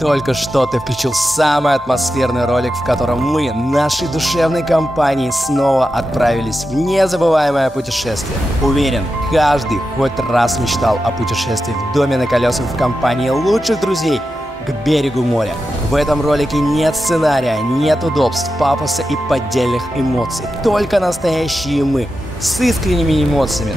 Только что ты включил самый атмосферный ролик, в котором мы, нашей душевной компанией, снова отправились в незабываемое путешествие. Уверен, каждый хоть раз мечтал о путешествии в доме на колесах в компании лучших друзей к берегу моря. В этом ролике нет сценария, нет удобств, пафоса и поддельных эмоций. Только настоящие мы, с искренними эмоциями,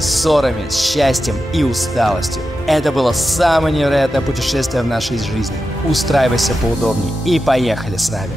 ссорами, счастьем и усталостью. Это было самое невероятное путешествие в нашей жизни. Устраивайся поудобнее и поехали с нами.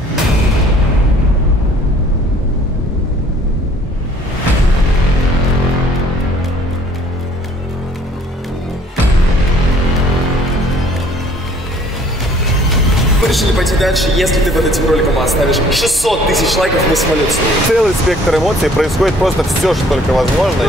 Дальше. Если ты под этим роликом оставишь 600 тысяч лайков, мы самолет снимем. Целый спектр эмоций, происходит просто все, что только возможно.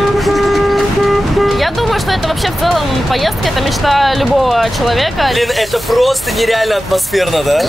Я думаю, что это вообще в целом поездка, это мечта любого человека. Блин, это просто нереально атмосферно, да?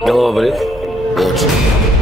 Голова болит? Очень.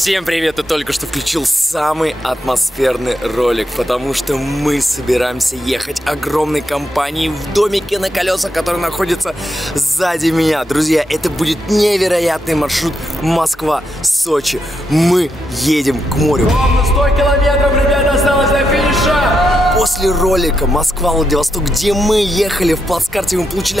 Всем привет! Ты только что включил самый атмосферный ролик, потому что мы собираемся ехать огромной компанией в домике на колесах, который находится сзади меня. Друзья, это будет невероятный маршрут Москва-Сочи. Мы едем к морю. Ровно 100 километров, ребята, осталось до финиша! После ролика Москва-Владивосток, где мы ехали в плацкарте, мы получили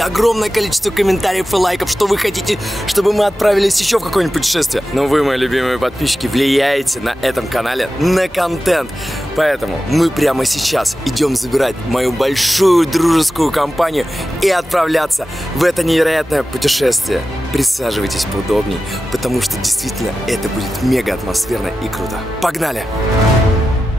огромное количество комментариев и лайков, что вы хотите, чтобы мы отправились еще в какое-нибудь путешествие. Но вы, мои любимые подписчики, влияете на этом канале на контент. Поэтому мы прямо сейчас идем забирать мою большую дружескую компанию и отправляться в это невероятное путешествие. Присаживайтесь поудобней, потому что действительно это будет мега атмосферно и круто. Погнали!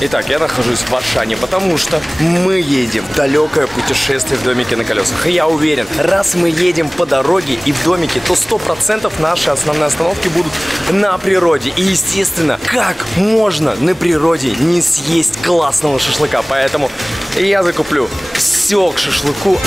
Итак, я нахожусь в Варшане, потому что мы едем в далекое путешествие в домике на колесах. И я уверен, раз мы едем по дороге и в домике, то 100% наши основные остановки будут на природе. И, естественно, как можно на природе не съесть классного шашлыка? Поэтому я закуплю все к шашлыку.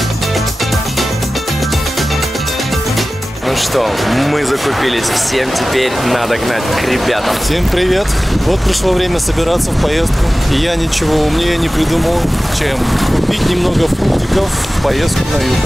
Ну что, мы закупились, всем теперь надо гнать к ребятам. Всем привет! Вот пришло время собираться в поездку. И я ничего умнее не придумал, чем купить немного фруктиков в поездку на юг.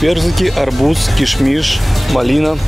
Персики, арбуз, кишмиш, малина,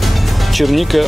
черника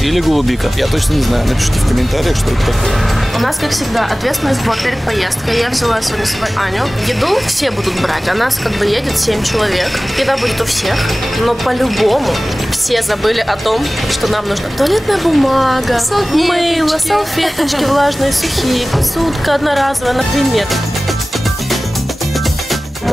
или голубика. Я точно не знаю. Напишите в комментариях, что это такое. У нас, как всегда, ответственность была перед поездкой. Я взяла сегодня с собой Аню. Еду все будут брать. А нас как бы едет 7 человек. Еда будет у всех. Но по-любому все забыли о том, что нам нужна туалетная бумага, Салфеточки. мыло, салфеточки влажные, сухие, сутка одноразовая, например.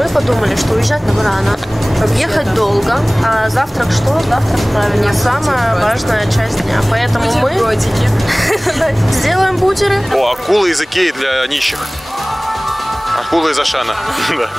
Мы подумали, что уезжать нам рано, ехать долго, а завтрак что? Завтрак, правильно, самая важная часть дня. Поэтому мы сделаем бутеры. О, акулы из Икеи для нищих. Акула из Ашана. Да.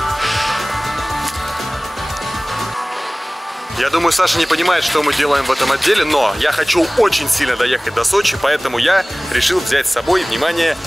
Я думаю, Саша не понимает, что мы делаем в этом отделе, но я хочу очень сильно доехать до Сочи, поэтому я решил взять с собой, внимание,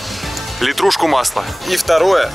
литрушку масла. И второе,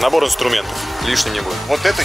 набор инструментов. Лишним не будет. Вот это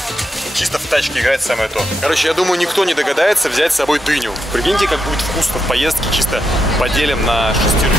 чисто в тачке играть самое то. Короче, я думаю, никто не догадается взять с собой дыню. Прикиньте, как будет вкусно в поездке, чисто поделим на шестерых.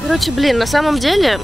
Короче, блин, на самом деле,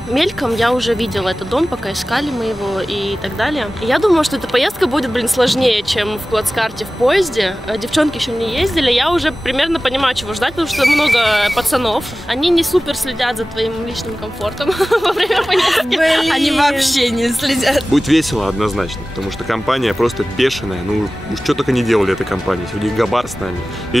мельком я уже видела этот дом, пока искали мы его и так далее. Я думала, что эта поездка будет, блин, сложнее, чем в плацкарте в поезде. Э, Девчонки еще не ездили, я уже примерно понимаю, чего ждать, потому что много пацанов. Они не супер следят за твоим личным комфортом во время поездки. Они вообще не следят. Будет весело однозначно, потому что компания просто бешеная. Ну, уж что только не делали эта компания. Сегодня и Габар с нами, и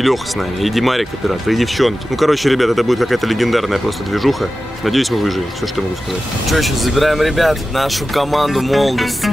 Леха с нами, и Димарик оператор, и девчонки. Ну, короче, ребят, это будет какая-то легендарная просто движуха. Надеюсь, мы выживем. Все, что я могу сказать. Что еще, забираем ребят, нашу команду молодости.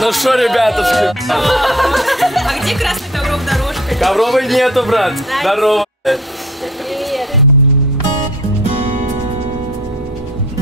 Ну что, ребятушки, А где красный ковров дорожка? ковровой нету, брат. Здорово.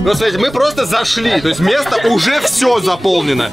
Ну, смотрите, мы просто зашли. То есть место уже все заполнено.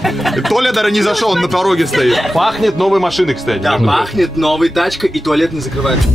Толя даже не зашел, он на пороге стоит. Пахнет новой машиной, кстати. Да, пахнет новой тачкой и туалет не закрывается.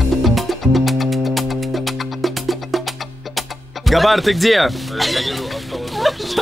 Габар, ты где?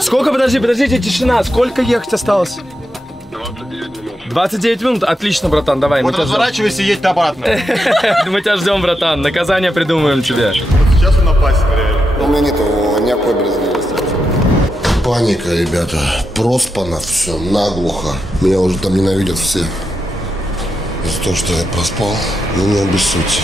Сколько, подожди, подождите, тишина. Сколько ехать осталось? 29 минут. Отлично, братан, давай, мы Вот разворачивайся и едь обратно. Мы тебя ждем, братан. Наказание придумаем тебе. Сейчас он опасен, реально. У меня нет никакой брезгливости. Паника, ребята. Проспано все, наглухо. Меня уже там ненавидят все. За то, что я проспал. Ну, не обессудьте.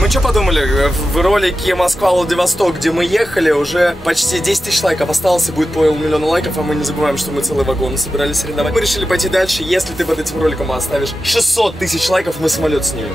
Мы что подумали? В ролике Москва-Владивосток, где мы ехали, уже почти 10 тысяч лайков осталось и будет полмиллиона лайков, а мы не забываем, что мы целый вагон собирались арендовать. Мы решили пойти дальше. Если ты под этим роликом оставишь 600 тысяч лайков, мы самолет снимем.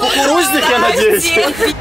Кукурузник, я надеюсь.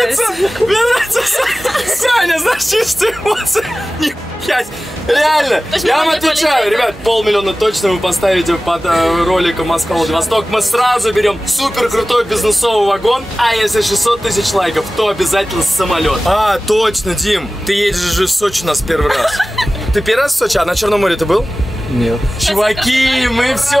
Мне нравится Са- Саня, знаешь, чистые эмоции. Нихуя. Реально, я вам отвечаю, полетели, ребят, полмиллиона точно вы поставите под э, роликом Москва-Владивосток. Мы сразу берем супер крутой бизнесовый вагон, а если 600 тысяч лайков, то обязательно самолет. А, точно, Дим, ты едешь же в Сочи у нас первый раз. Ты первый раз в Сочи, а на Черном море ты был? Нет. Чуваки, мы все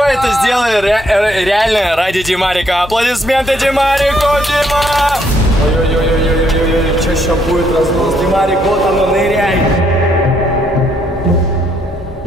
это сделали ре- ре- реально ради Димарика. Аплодисменты Димарику, Дима! Ой-ой-ой-ой-ой-ой, что сейчас будет разнос? Димарик, вот оно, ныряй!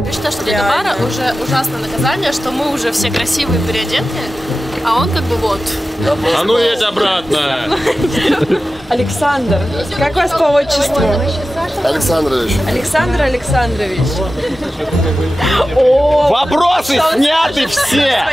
Я считаю, что для Габара уже ужасное наказание, что мы уже все красивые переодетые, а он как бы вот. А ну едь обратно. Александр. Как вас по отчеству? Александрович, Александр Александрович. Вопросы сняты все.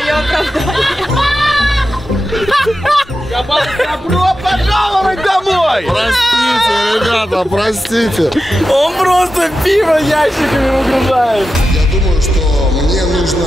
Добро пожаловать домой. простите, ребята, простите. Он просто пиво ящиками выгружает. Я думаю, что мне нужно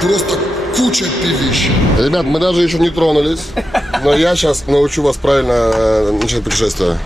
просто куча пивища. Ребят, мы даже еще не тронулись, но я сейчас научу вас правильно э, начать путешествие.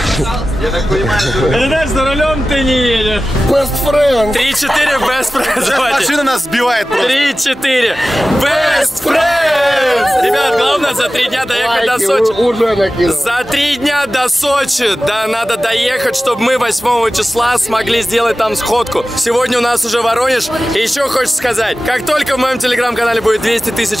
Ты знаешь, за рулем ты не едешь. Best friend! 3-4 best friends. Давайте. Машина нас сбивает просто. 3-4 best friends. Ребят, главное за три дня доехать до Сочи. У- Уже накинул. За три дня до Сочи, да, надо доехать, чтобы мы 8 числа смогли сделать там сходку. Сегодня у нас уже Воронеж. И еще хочется сказать, как только в моем телеграм-канале будет 200 тысяч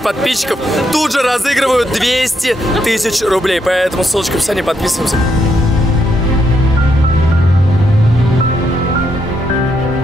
подписчиков, тут же разыгрывают 200 тысяч рублей. Поэтому ссылочка в описании, подписываемся.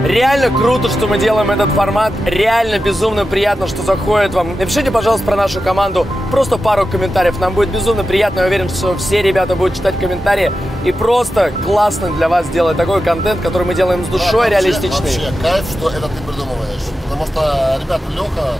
Реально круто, что мы делаем этот формат. Реально безумно приятно, что заходит вам. Напишите, пожалуйста, про нашу команду просто пару комментариев. Нам будет безумно приятно. Я уверен, что все ребята будут читать комментарии. И просто классно для вас сделать такой контент, который мы делаем с душой, реалистичный. Вообще, кайф, что это ты придумываешь. Потому что, ребята, Леха,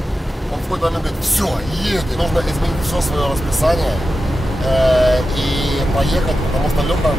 он в какой-то момент говорит, все, едем. Нужно изменить все свое расписание э, и поехать, потому что Леха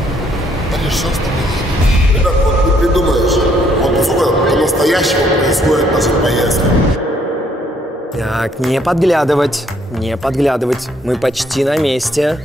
решил, что мы едем. Ребят, вот ты придумаешь, вот насколько по-настоящему происходит наша поездка. Так, не подглядывать, не подглядывать. Мы почти на месте.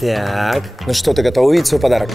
Так, ну что, ты готова увидеть свой подарок?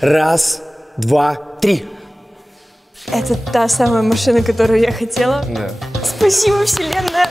Раз, два, три. Это та самая машина, которую я хотела. Да. Спасибо, Вселенная.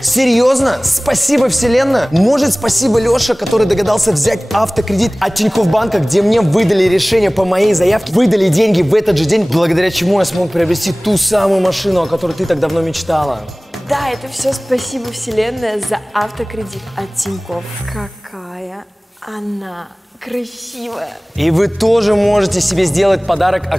Серьезно? Спасибо, Вселенная? Может, спасибо Леша, который догадался взять автокредит от Тинькофф банка, где мне выдали решение по моей заявке, выдали деньги в этот же день, благодаря чему я смог приобрести ту самую машину, о которой ты так давно мечтала. Да, это все спасибо, Вселенная, за автокредит от Тинькофф. Какая она красивая. И вы тоже можете себе сделать подарок, о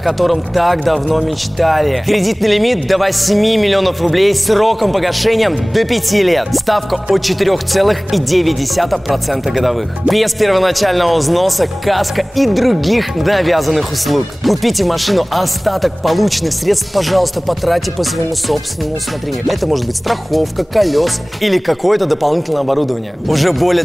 котором так давно мечтали. Кредитный лимит до 8 миллионов рублей сроком погашения до 5 лет. Ставка от 4,9% годовых. Без первоначального взноса, каска и других навязанных услуг. Купите машину, а остаток полученных средств, пожалуйста, потратьте по своему собственному усмотрению. Это может быть страховка, колеса или какое-то дополнительное оборудование. Уже более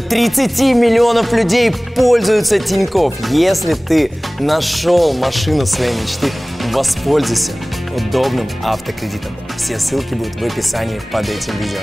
30 миллионов людей пользуются Тинькофф. Если ты нашел машину своей мечты, воспользуйся удобным автокредитом. Все ссылки будут в описании под этим видео.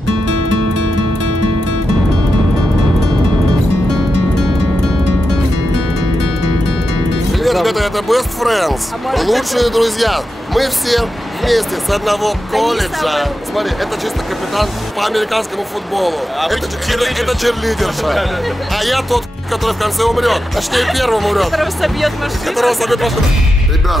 Привет, ребята, это Best Friends. Лучшие друзья. Мы все вместе с одного колледжа. Смотри, это чисто капитан по американскому футболу. это, это, это черлидерша. А я тот, который в конце умрет. Точнее, первым умрет. Которого собьет машина. Которого собьет машина. Ребят,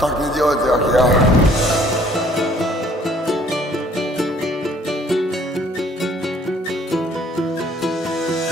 так не делайте, как я.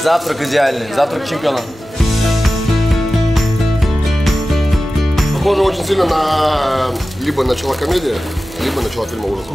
Завтрак идеальный, завтрак чемпиона. Похоже очень сильно на либо начало комедии, либо начало фильма ужасов.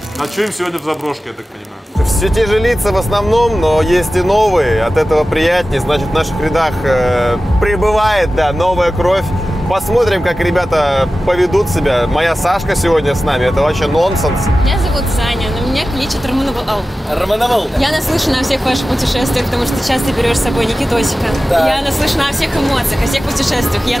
Ночуем сегодня в заброшке, я так понимаю. Все те же лица в основном, но есть и новые. От этого приятнее. Значит, в наших рядах э, прибывает, да, новая кровь. Посмотрим, как ребята поведут себя. Моя Сашка сегодня с нами. Это вообще нонсенс. Меня зовут Саня, но меня кличут Романовол. Романовол. Я наслышана о всех ваших путешествиях, потому что сейчас ты берешь с собой Никитосика. Я наслышана о всех эмоциях, о всех путешествиях. Я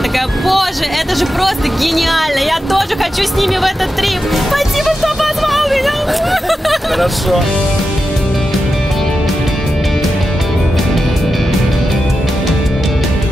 такая, боже, это же просто гениально. Я тоже хочу с ними в этот трип. Спасибо, что позвал меня. Хорошо.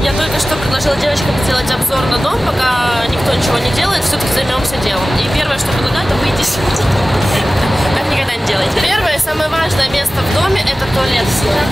Я только что предложила девочкам сделать обзор на дом, пока никто ничего не делает, все-таки займемся делом. И первое, что предлагаю, это выйти. Так никогда не делайте. Первое, самое важное место в доме – это туалет.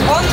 Он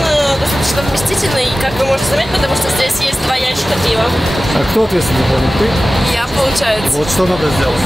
достаточно вместительный, как вы можете заметить, потому что здесь есть два ящика пива. А кто ответственный помнит? Ты? Я, получается. Вот что надо сделать?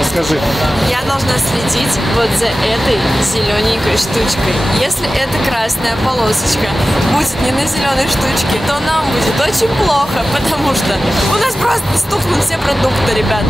Расскажи. Я должна следить вот за этой зелененькой штучкой. Если эта красная полосочка будет не на зеленой штучке, то нам будет очень плохо, потому что у нас просто стукнут все продукты, ребят.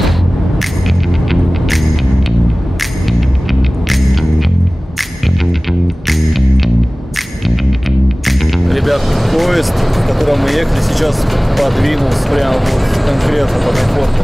Поезд, в котором мы ехали, сейчас подвинулся прямо вот конкретно по комфорту.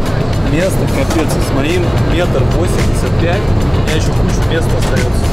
Место капец, с моим метр восемьдесят пять, у меня еще куча места остается.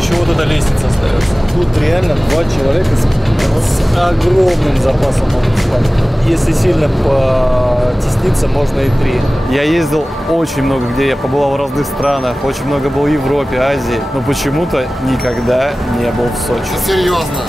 Еще вот эта лестница остается. Тут реально два человека с, с огромным запасом могут спать. Если сильно потесниться, можно и три. Я ездил очень много где, я побывал в разных странах, очень много был в Европе, Азии, но почему-то никогда не был в Сочи. Это серьезно.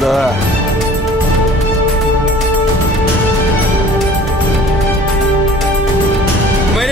Да.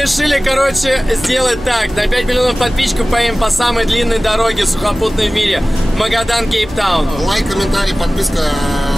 Решили, короче, сделать так. На 5 миллионов подписчиков поедем по самой длинной дороге сухопутной в мире. Магадан, Кейптаун. Лайк, комментарий, подписка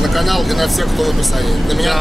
на канал и на всех, кто в описании. На меня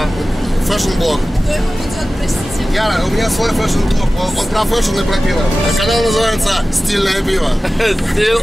фэшн-блог. Кто его ведет, простите? Яра, у меня свой фэшн-блог. Он, он про fashion и про пиво. А канал называется «Стильное пиво».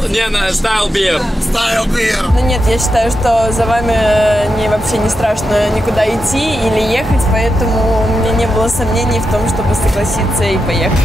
Не, на Style Beer. Стайл бир. Ну нет, я считаю, что за вами э, не, вообще не страшно никуда идти или ехать, поэтому у меня не было сомнений в том, чтобы согласиться и поехать.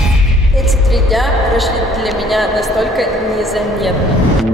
Эти три дня прошли для меня настолько незаметно.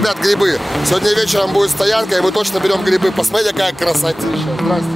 Ребят, грибы. Сегодня вечером будет стоянка, и мы точно берем грибы. Посмотрите, какая красотища. Здрасте.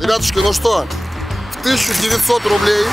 Ребятушки, ну что, в 1900 рублей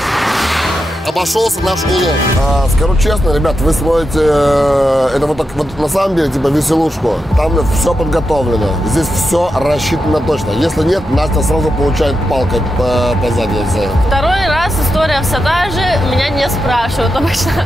обошелся наш улов. А, скажу честно, ребят, вы смотрите, э, это вот так вот на самом деле, типа веселушку. Там все подготовлено. Здесь все рассчитано точно. Если нет, Настя сразу получает палкой по, по заднице. Второй раз история вся та же, меня не спрашивают обычно.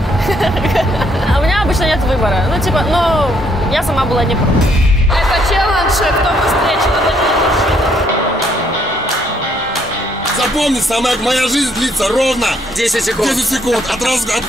А У меня обычно нет выбора. Ну, типа, ну, я сама была не против. Это челлендж, кто быстрее, что Запомни, самая моя жизнь длится ровно 10 секунд. 10 секунд от разгона.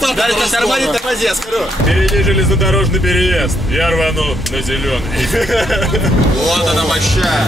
Дальше тормози, тормози, я скажу. Впереди железнодорожный переезд. Я рвану на зеленый. Вот она моща.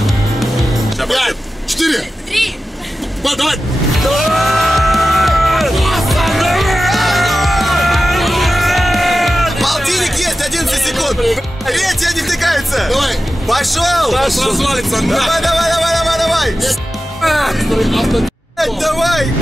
Пять, четыре, три, давай. Полтинник есть, 11 секунд. Третья не втыкается. Давай. Пошел. Развалится. Давай, давай, давай, давай, давай. Давай.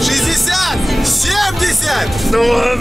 60, 70, 90.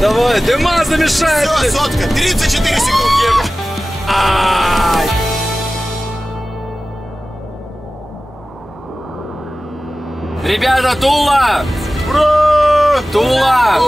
Давай, дыма замешает. Все, сотка. 34 секунды. Ребята, Тула! Тула!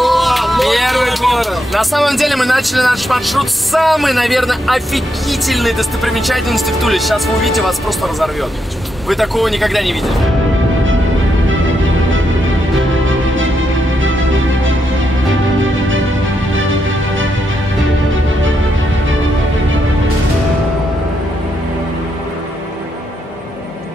Первый город! На самом деле мы начали наш маршрут с самой, наверное, офигительной достопримечательности в Туле. Сейчас вы увидите, вас просто разорвет. Вы такого никогда не видели.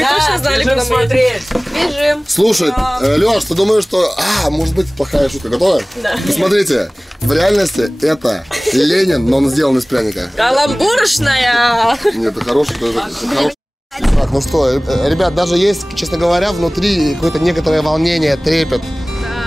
Точно знали, куда мы едем. Бежим. Слушай, э, Леш, ты думаешь, что... А, может быть, плохая шутка. Готова? Да. Посмотрите, в реальности это Ленин, но он сделан из пряника. Каламбуршная. Нет, это хороший, это хороший. Так, ну что, э, ребят, даже есть, честно говоря, внутри какое-то некоторое волнение, трепет.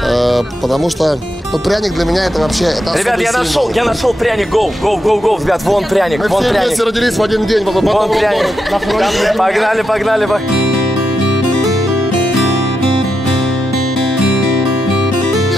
Э, потому что, ну, пряник для меня это вообще... Это Ребят, я символ. нашел, я нашел пряник, гоу, гоу, гоу, гоу, ребят, вон пряник, Мы вон все пряник. вместе родились в один день. Потом, Вон потом- пряник. Погнали, погнали, погнали.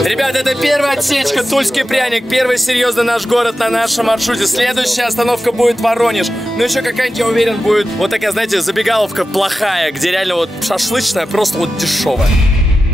Ребят, это первая отсечка, Тульский пряник, первый серьезный наш город на нашем маршруте. Следующая остановка будет Воронеж. Ну еще какая-нибудь, я уверен, будет вот такая, знаете, забегаловка плохая, где реально вот шашлычная, просто вот дешевая.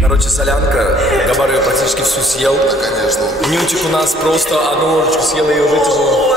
Короче, солянка, Габар ее практически всю съел. Да, конечно. Нютик у нас просто одну ложечку съел и уже тяжело.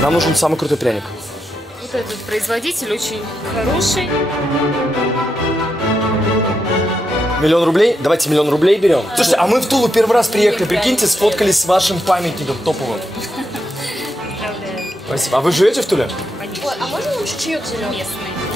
Нам нужен самый крутой пряник. Вот этот производитель очень хороший. Миллион рублей? Давайте миллион рублей берем. Слушайте, а мы в Тулу первый раз приехали. Прикиньте, сфоткались с вашим памятником топовым. Спасибо. А вы живете в Туле? А можно лучше чаек зеленый?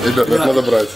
Ребят, это надо брать.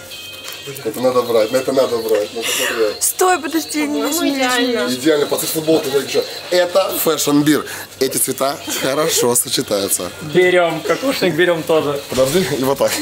Это надо брать, на это надо брать. Ну, посмотри. Стой, подожди, не идеально. Идеально, посмотри футболку. еще. Это fashion beer. Эти цвета хорошо сочетаются. Берем. Кокошник берем тоже. Подожди, и вот так.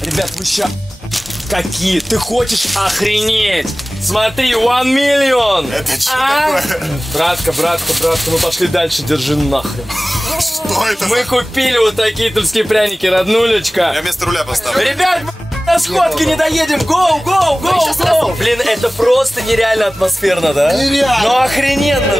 Ребят, вы ща... Какие? Ты хочешь охренеть? Смотри, one million! Это что такое? Братка, братка, братка, мы пошли дальше, держи нахрен. Что это? Мы купили вот такие тульские пряники, роднулечка. Я вместо руля поставлю. Ребят, на сходке не доедем! Гоу, гоу, гоу, гоу! Блин, это просто нереально атмосферно, да? Нереально. Ну охрененно!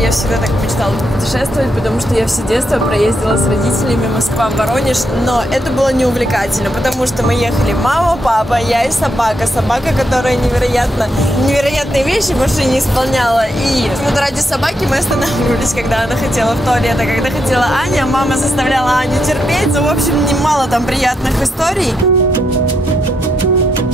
Я всегда так мечтала путешествовать, потому что я все детство проездила с родителями Москва-Воронеж, но это было не увлекательно, потому что мы ехали мама, папа, я и собака. Собака, которая невероятно, невероятные вещи в машине исполняла. И вот ради собаки мы останавливались, когда она хотела в туалет, а когда хотела Аня, мама заставляла Аню терпеть. Ну, в общем, немало там приятных историй.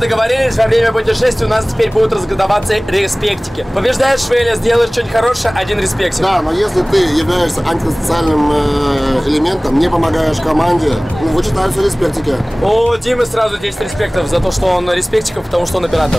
Договорились, во время путешествия у нас теперь будут разгадаваться респектики. Побеждаешь Швеля, сделаешь что-нибудь хорошее, один респектик. Да, но если ты являешься антисоциальным э, элементом, не помогаешь команде, ну, вычитаются респектики. У Димы сразу 10 респектов за то, что он респектиков, потому что он оператор.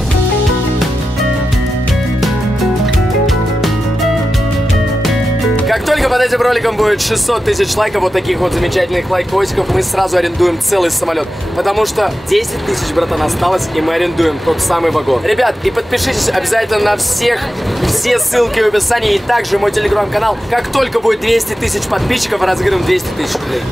Как только под этим роликом будет 600 тысяч лайков, вот таких вот замечательных лайкосиков, мы сразу арендуем целый самолет. Потому что 10 тысяч, братан, осталось, и мы арендуем тот самый вагон. Ребят, и подпишитесь обязательно на всех, все ссылки в описании, и также мой телеграм-канал. Как только будет 200 тысяч подписчиков, разыграем 200 тысяч рублей.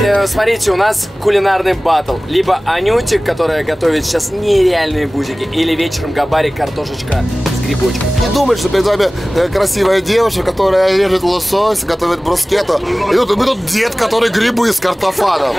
Э, Смотрите, у нас кулинарный батл. Либо Анютик, которая готовит сейчас нереальные бузики, или вечером Габари картошечка с грибочком. Не думай, что перед вами э, красивая девушка, которая режет лосось, готовит брускету. И тут, мы тут дед, который грибы с картофаном.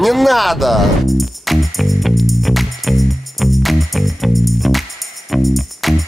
Не надо.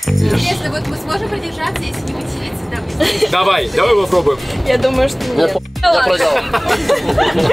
Интересно, вот мы сможем продержаться, если не материться там? Давай, давай попробуем. Я думаю, что нет. Я проиграл.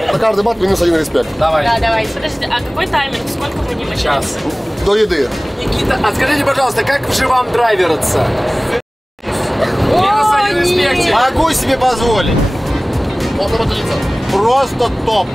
На каждый бат минус один респект. Давай. Да, давайте. Подождите, а какой тайминг? Сколько мы не Сейчас. До еды. Никита, а скажите, пожалуйста, как же вам драйвераться? Минус один респектик. Могу себе позволить. Просто топ.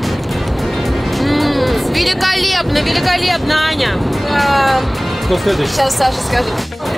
Великолепно, великолепно, Аня. Кто следующий? Сейчас Саша скажет.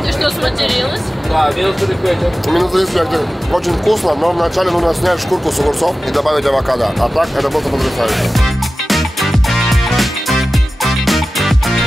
Ты что, сматерилась? Да, минус респектик. Минус респект. Очень вкусно, но вначале нужно снять шкурку с огурцов и добавить авокадо. А так это просто потрясающе.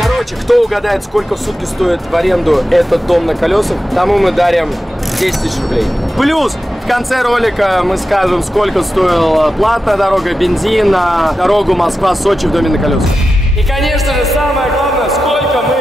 Короче, кто угадает, сколько в сутки стоит в аренду этот дом на колесах, тому мы дарим 10 тысяч рублей. Плюс в конце ролика мы скажем, сколько стоила платная дорога, бензин на дорогу Москва-Сочи в доме на колесах. И, конечно же, самое главное, сколько мы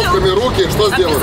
Веревками руки что сделать?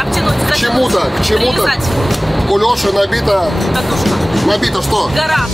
Обтянуть. К чему-то, к чему-то. У Леши набита... Катушка. Набито что? Гора.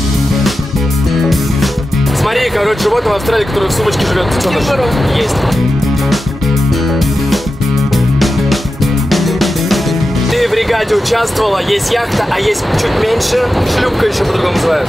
Смотри, короче, животное в Австралии, которое в сумочке живет. Детеныш. Есть. Ты в регаде участвовала, есть яхта, а есть чуть меньше, шлюпка еще по-другому называют.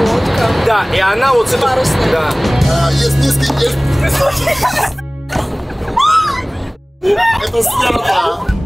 Лодка. Да, и она вот с этой... Да. А, есть низкий, есть высокий. Это снято.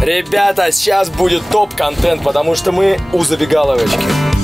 Ребята, сейчас будет топ-контент, потому что мы у забегаловочки.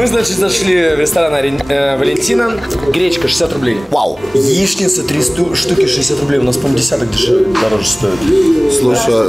Мы, значит, зашли в ресторан э, Валентина. Гречка 60 рублей. Вау. Яичница 3 сту- штуки 60 рублей. У нас, по-моему, десяток дешевле, дороже стоит. Слушай,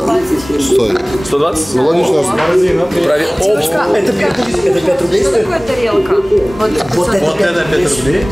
стой. 120? Ну, логично. Это 5, это 5 рублей стоит? Такая тарелка. Вот, Вот это 5 рублей?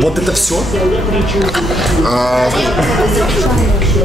Вот это все?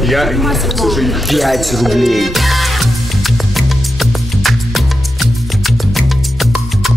Я... Слушай, 5 рублей.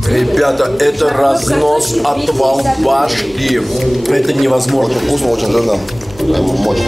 Ребята, это разнос отвал башки. Это невозможно. Вкусно, очень. Прям мощно.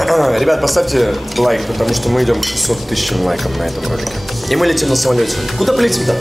А, Ребят, поставьте лайк, потому что мы идем к 600 тысячам лайков на этом ролике. И мы летим на самолете. Куда полетим-то?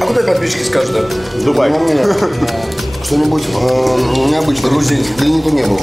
А куда подписчики скажут, да? Дубай. Ну. Что-нибудь э, необычное. Грузин. Никто не был.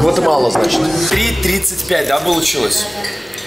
Гватемала, значит. 3.35, да, получилось?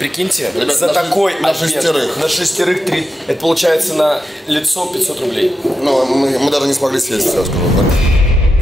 Прикиньте, Ребят, за на такой на обед шестерых. На шестерых 3. Это получается на лицо 500 рублей. Но мы, мы даже не смогли съесть все, скажу так.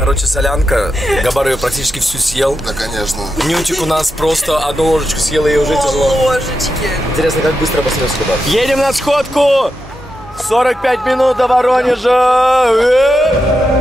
Короче, солянка. Габар ее практически всю съел. Да, конечно. Нютик у нас просто одну ложечку съела и уже тяжело. Ложечки. Интересно, как быстро обосрется Габар. Едем на сходку! 45 минут до Воронежа!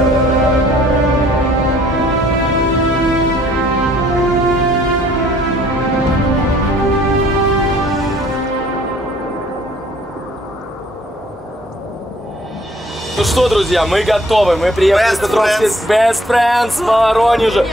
Ну что, друзья, мы готовы. Мы приехали Best в Петровский Best Friends в Воронеже.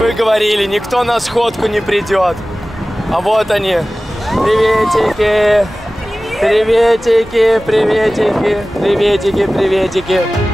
Вы говорили, никто на сходку не придет. А вот они. Приветики. Приветики, приветики, приветики, приветики.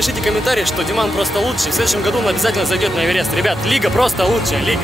Пишите комментарии, что Диман просто лучший. В следующем году он обязательно зайдет на Эверест. Ребят, лига просто лучшая, лига.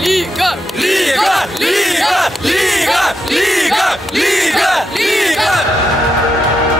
Лига! Лига! Лига! Лига! Лига! Лига! Лига!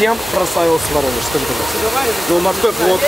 Чем прославился Воронеж? Скажи, пожалуйста. Ну, морской флот.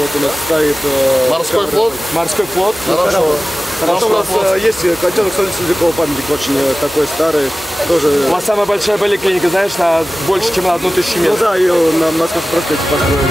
Вот у нас стоит... э, Морской флот. Морской флот. Хорошо. Потом у нас э, есть котенок Соли Седокова памятник очень э, такой старый. Тоже... У вас самая большая поликлиника, знаешь, на больше, чем на одну тысячу Ну мест. да, ее на Московском проспекте построили.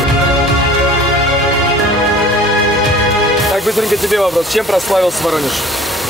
Так, быстренько тебе вопрос. Чем прославился Воронеж?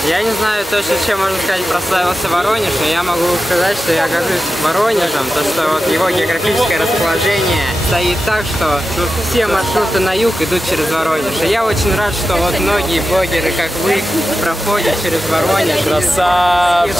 Я не знаю точно, чем можно сказать прославился Воронеж, но я могу сказать, что я горжусь Воронежем, то что вот его географическое расположение стоит так, что все маршруты на юг идут через Воронеж. И я очень рад, что вот многие блогеры, как вы, проходят через Воронеж. Красавчик!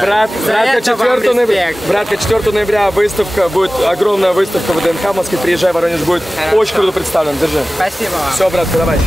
Брат, братка, это вам 4 ноября, братка, 4 ноября выставка, будет огромная выставка в ДНХ в Москве. Приезжай, Воронеж будет Хорошо. очень круто представлен. Держи. Спасибо вам. Все, братка, давай.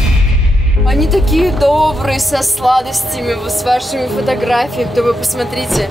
Они такие добрые, со сладостями, с вашими фотографиями, то вы посмотрите.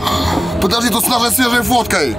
Подожди, тут с нашей свежей фоткой.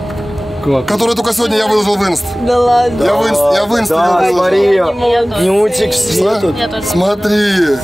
Которую только сегодня я выложил в инст. Да ладно. Я в инст, я в инст Да, выложил. смотри, Нютик, все тут. Смотри.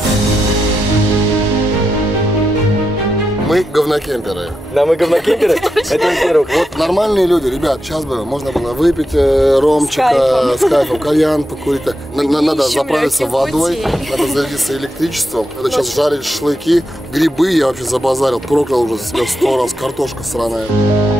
Мы говнокемперы. Да, мы говнокемперы? Это во-первых. Вот нормальные люди, ребят, сейчас бы можно было выпить э, ромчика с кайфом, кальян покурить. Надо заправиться водой, надо зарядиться электричеством. Надо сейчас жарить шашлыки, грибы я вообще забазарил, проклял уже себя сто раз, картошка сраная.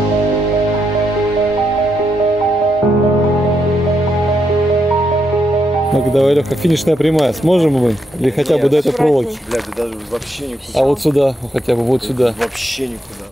Ну-ка, давай, Леха, финишная прямая. Сможем мы? Или хотя бы до этой проволоки? Бля, ты даже вообще никуда. А вот сюда, ну, хотя бы вот сюда. Вообще никуда.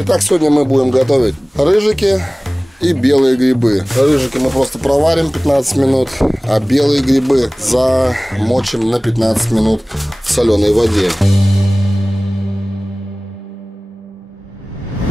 Итак, сегодня мы будем готовить рыжики и белые грибы. Рыжики мы просто проварим 15 минут, а белые грибы замочим на 15 минут в соленой воде.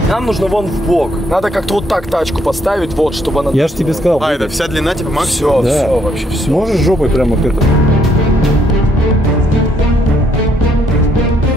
Нам нужно вон в бок. Надо как-то вот так тачку поставить, вот, чтобы она... Я же тебе сказал. А, это вся длина типа максимум? Все, Да. все, вообще все. Можешь жопой прямо к этому?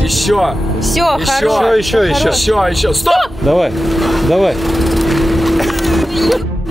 Еще, Все, еще, хорошо. еще, еще. еще, еще. Стоп! Давай, давай.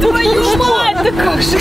Твою мать, да как же.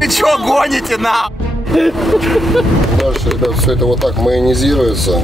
Вы чё гоните на? Дальше, ребят, все это вот так майонизируется.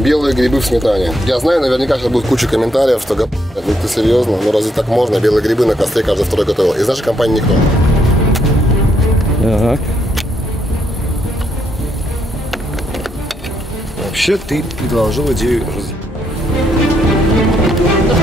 Белые грибы в сметане. Я знаю, наверняка сейчас будет куча комментариев, что «Га- ну ты серьезно, ну разве так можно? Белые грибы на костре каждый второй готовил. Из нашей компании никто. Так. Вообще, ты предложил идею раз-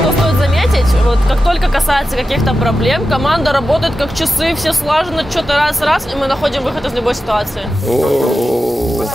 что стоит заметить, вот как только касается каких-то проблем, команда работает как часы, все слаженно, что-то раз-раз, и мы находим выход из любой ситуации. Вы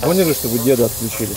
Поняли, что вы деда отключили?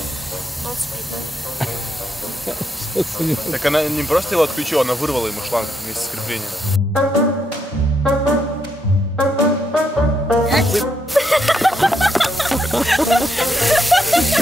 Так она не просто его отключила, она вырвала ему шланг вместе с креплением.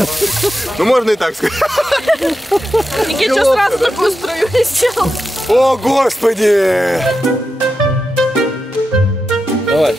Ну можно и так сказать. Никита что сразу такую струю сделал? О, господи! Давай.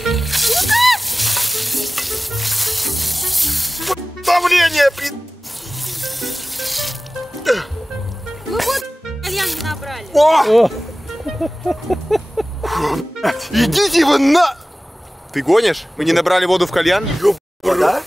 Вы на... Ты гонишь? Мы не набрали воду в кальян? Да?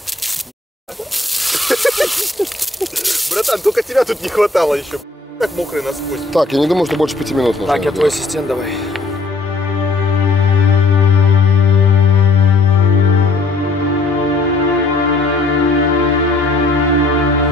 Братан, только тебя тут не хватало еще. Как мокрый насквозь. Так, я не думаю, что больше пяти минут нужно. Так, я твой ассистент, давай.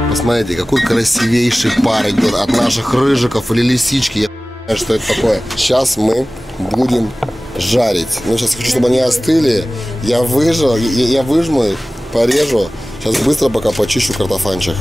Посмотрите, какой красивейший пар идет от наших рыжиков или лисички. Я знаю, что это такое. Сейчас мы будем жарить. Ну, сейчас хочу, чтобы они остыли. Я выжал, я, я выжму их, порежу. Сейчас быстро пока почищу картофанчик.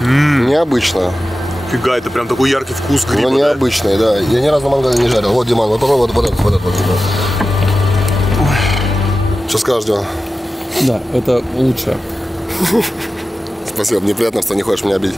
Необычно. Фига, это прям такой яркий вкус Ну, гриба, да? необычный, да. Я ни разу на мангале не жарил. Вот, Диман, вот такой вот, вот этот, вот этот, вот этот. Что скажешь, Дима? Да, это лучше. Спасибо, мне приятно, что не хочешь меня обидеть.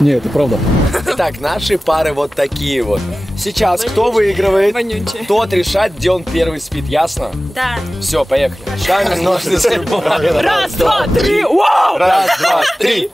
Не, это правда. Итак, наши пары вот такие вот. Сейчас кто выигрывает, Вонючие. тот решает, где он первый спит, ясно? Да. Все, поехали. Камень, ножницы, бумага. Раз, два, три, вау! Раз, два, три.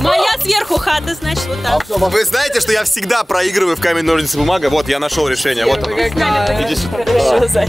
Моя сверху хата, значит, вот так. Вы знаете, что я всегда проигрываю в камень, ножницы, бумага? Вот, я нашел решение. Вот оно. Иди сюда.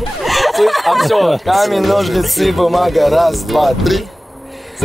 А все, камень, ножницы, бумага. Раз, два, три.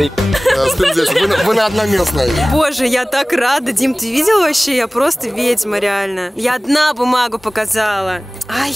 Э, Спим здесь. Вы, на- вы на одноместной. Боже, я так рада, Дим, ты видел вообще? Я просто ведьма, реально. Я одна бумагу показала. Ай.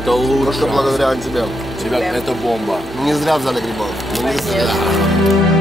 Это лучше. Только благодаря тебе. Тебя, это бомба. Не зря взяли грибов. Ну, не зря.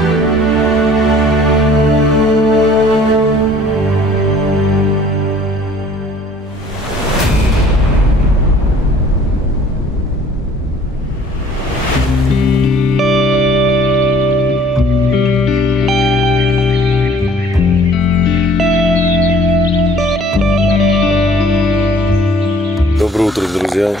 Друзья.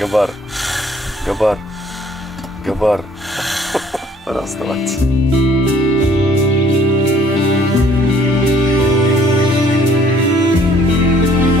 Габар. Габар. Габар. Пора вставать.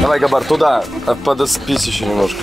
Давай, Габар, туда. А Подоспись еще немножко.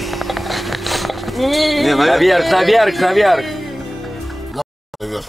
Наверх, наверх, наверх.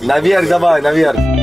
Наверх давай, наверх.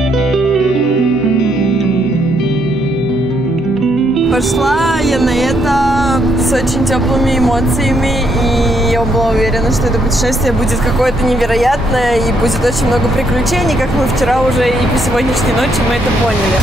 Пошла я на это с очень теплыми эмоциями, и я была уверена, что это путешествие будет какое-то невероятное, и будет очень много приключений, как мы вчера уже и по сегодняшней ночи мы это поняли.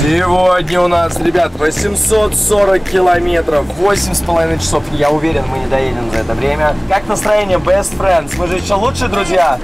Сегодня у нас, ребят, 840 километров, 8,5 часов. Я уверен, мы не доедем за это время. Как настроение, best friends? Мы же еще лучшие друзья?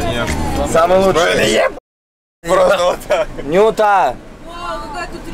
Конечно. Самые лучшие. Просто вот так. Нюта!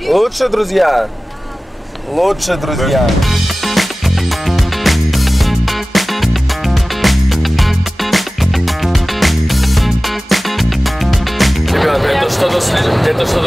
Лучшие друзья! Лучшие друзья! Ребята,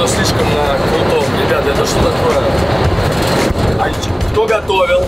слишком на крутом. Ребята, это что такое? А кто готовил?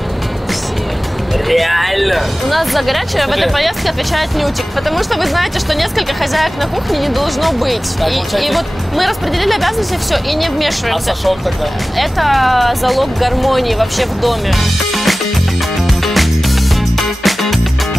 Реально? У нас за горячее в этой поездке отвечает Нютик, потому что вы знаете, что несколько хозяек на кухне не должно быть. Так, и, и вот мы распределили обязанности, все, и не А вмешиваемся. Сашок тогда? Это залог гармонии вообще в доме.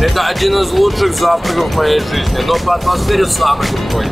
Это один из лучших завтраков в моей жизни, но по атмосфере самый крутой.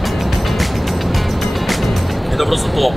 Это просто топ.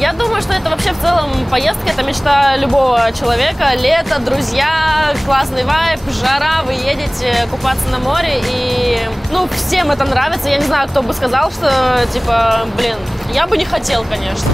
Я думаю, что это вообще в целом поездка, это мечта любого человека. Лето, друзья, классный вайб, жара, вы едете купаться на море и, ну, всем это нравится. Я не знаю, кто бы сказал, что, типа, блин, я бы не хотел, конечно.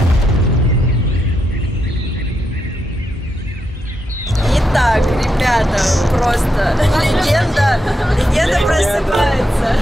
Итак, ребята, просто легенда, легенда просыпается.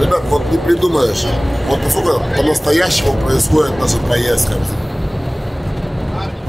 Ребят, вот не придумаешь. Вот насколько по-настоящему происходит наша поездка.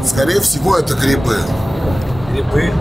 Скорее всего, это грибы. Грибы?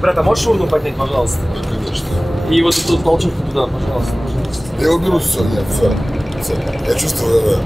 Брат, а можешь урну поднять, пожалуйста? Да, конечно. И вот эту толчуху туда, пожалуйста. пожалуйста. Я уберу все, нет, все. все. Я чувствую,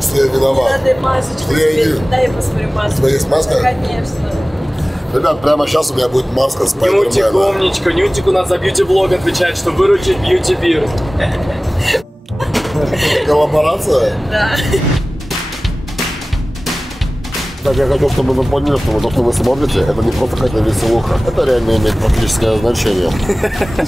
что я виноват. Надо масочку Что я Дай я посмотрю маску. У тебя есть маска? Конечно. Ребят, прямо сейчас у меня будет маска с Нютик, умничка. Нютик у нас за бьюти-блог отвечает, что выручит бьюти-бир. Коллаборация? Да. Так, я хотел, чтобы вы поняли, что вот то, что вы смотрите, это не просто какая-то веселуха. Это реально имеет практическое значение.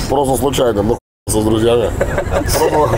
Просто случайно, ну с друзьями. Сколько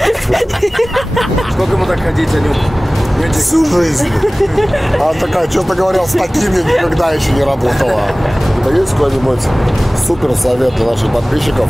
ему так ходить, Анют? Всю жизнь. Она такая, честно говоря, с такими никогда еще не работала. Это есть какой-нибудь супер совет для наших подписчиков?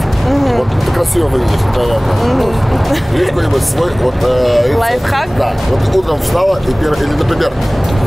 Вот ты красиво выглядишь, понятно. Есть какой-нибудь свой вот, э? Лайфхак? Да. Вот утром встала и пер... или, например,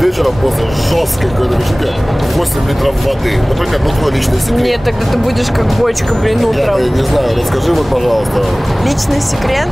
вечером после жесткой какой-то вечеринки 8 литров воды. Например, ну твой личный секрет. Нет, тогда ты будешь как бочка, блин, Я утром. не знаю, расскажи вот, пожалуйста. Личный секрет.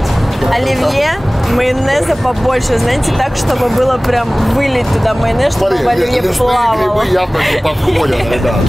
Оливье, майонеза побольше, знаете, так, чтобы было прям вылить туда майонез, чтобы Смотри, в оливье плавало. грибы явно не подходят, ребят.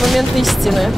Момент истины.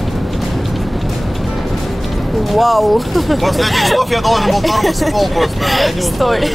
Вау. После этих слов я должен был тормоз в пол просто. Стой.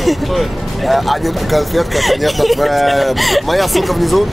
Э, Анютка конфетка, конечно, э, моя ссылка внизу.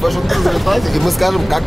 Залетайте, и мы скажем, как,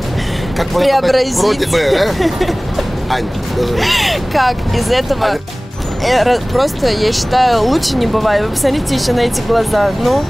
как Преобразить. вроде бы, э? Ань, скажи. Как из этого э, ра- просто, я считаю, лучше не бывает. Вы посмотрите еще на эти глаза. Ну,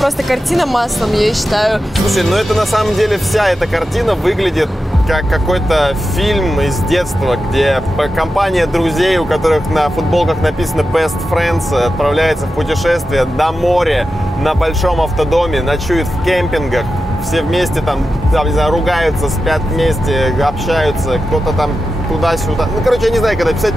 просто картина маслом, я считаю. Слушай, ну это на самом деле вся эта картина выглядит как какой-то фильм из детства, где компания друзей, у которых на футболках написано Best Friends, отправляется в путешествие до моря на большом автодоме, ночует в кемпингах, все вместе там, там, не знаю, ругаются, спят вместе, общаются, кто-то там туда-сюда. Ну, короче, я не знаю, когда писать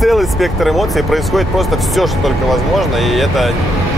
целый спектр эмоций, происходит просто все, что только возможно, и это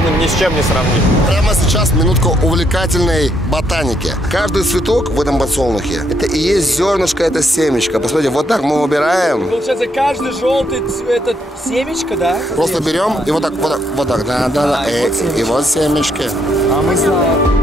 ну, ни с чем не сравнить. Прямо сейчас минутка увлекательной ботаники. Каждый цветок в этом подсолнухе, это и есть зернышко, это семечко. Посмотрите, вот так мы убираем. Получается, каждый желтый это семечко, да? Просто берем и вот так, вот так, вот так, да, да, да. А, и э, вот семечко. и вот семечки. А мы знаем.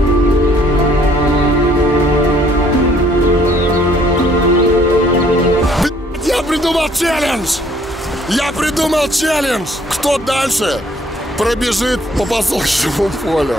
Придумал челлендж! Я придумал челлендж! Кто дальше пробежит по посольскому полю?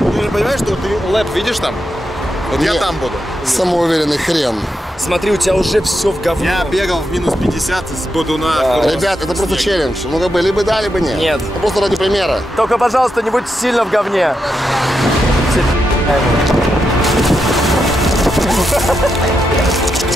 Ты же понимаешь, что ты лэп видишь там? Вот я там буду. Самоуверенный хрен. Смотри, у тебя уже все в говно. Я бегал в минус 50 с Бодуна. Ребят, это просто челлендж. Ну, как бы, либо да, либо нет. Нет. Ну, Просто ради примера. Только, пожалуйста, не будь сильно в говне.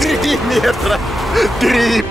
Три метра. Три.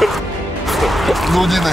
Ну, Дина.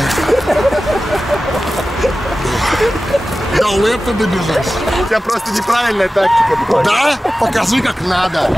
До лэпа добежишь. У тебя просто неправильная тактика. Да? Покажи, как надо.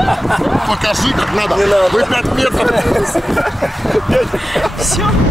Покажи, как надо. Вы 5 метров.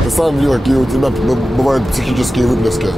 Ты сам видел, какие у тебя бывают психические выплески.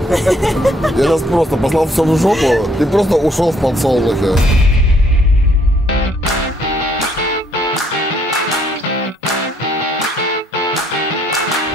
Я сейчас просто послал все в жопу и просто ушел в подсолнухи.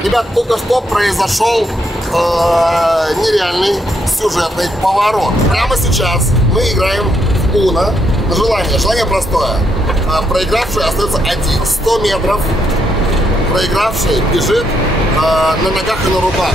Ребят, только что произошел э, нереальный сюжетный поворот. Прямо сейчас мы играем в Уна на желание. Желание простое. А, проигравший остается один. 100 метров. Проигравший бежит э, на ногах и на руках.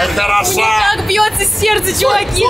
Это хорошо. Как бьется сердце, чуваки!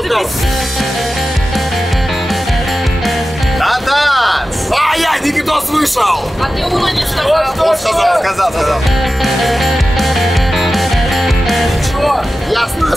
Танец! А, я, Никитос вышел! А ты не сказал. Он сказал, сказал, сказал.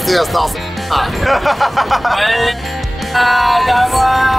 Если я остался. А.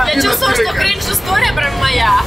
Я чувствую, что кринж-история прям моя.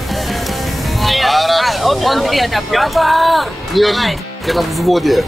Хорошо. Он две добавил. Не ори, я на взводе.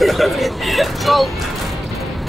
Шел.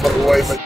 Ой, блядь.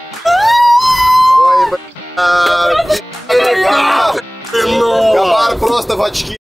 Ой, блядь. Габар просто в очки.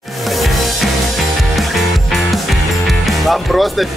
Там просто...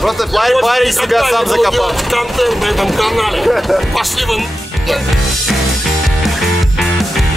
Просто парень, парень себя сам закопал. контент на этом канале. Пошли вы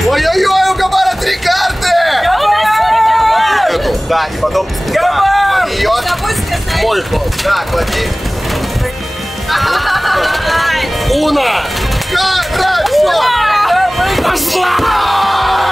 Ой-ой-ой, у Габара три карты! Эту, Да, и потом... Габар! Мой ход. Да, клади. Уна! Хорошо! Пошла!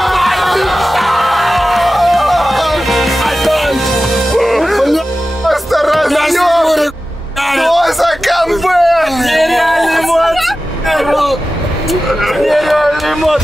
Нереальный мод!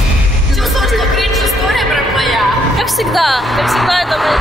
Чувствую, что кринж-история прям моя. Как всегда, как всегда это, вот,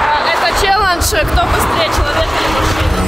а, это челлендж, кто быстрее, человек или машина.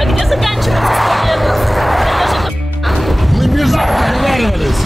А где заканчивается 100 метров? Это же Мы бежать договаривались.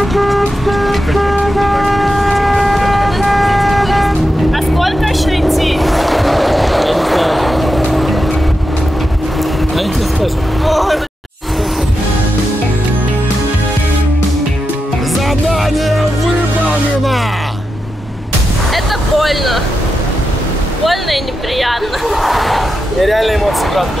И неприятно. Нереальные эмоции, братка.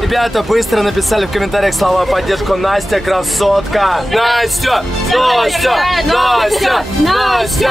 Ребята быстро написали в комментариях слова поддержку Настя, красотка. Настя! Настя! Настя! Настя!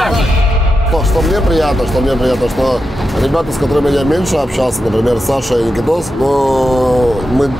То, что мне приятно, что мне приятно, что ребята, с которыми я меньше общался, например, Саша и Никитос, но мы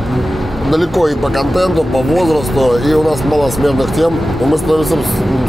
далеко и по контенту, по возрасту, и у нас мало смежных тем, но мы становимся,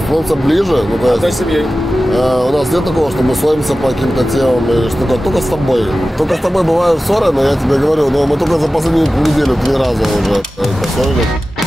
становимся ближе. Ну, то есть, семьей. э, у нас нет такого, что мы ссоримся по каким-то темам или что такое. Только с тобой. Только с тобой бывают ссоры, но я тебе говорю, но мы только за последнюю неделю три раза уже э, поссорились.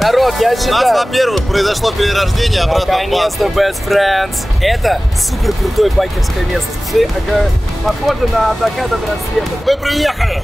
Народ, я У нас, считаю... во-первых, произошло перерождение обратно. Наконец-то Best Friends. Это супер крутое байкерское место. Ага, похоже на закат от рассвета. Мы приехали!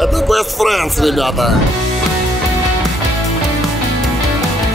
Это Best Friends, ребята.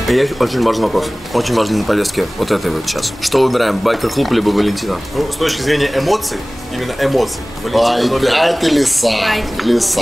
Есть очень важный вопрос. Очень важный на повестке вот этой вот сейчас. Что выбираем, байкер-клуб либо Валентина? Ну, с точки зрения эмоций, именно эмоций, Валентина номер а это леса. Леса.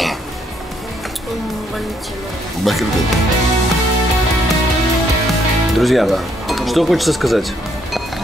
Валентина. Бакерклуб. Друзья, что хочется сказать?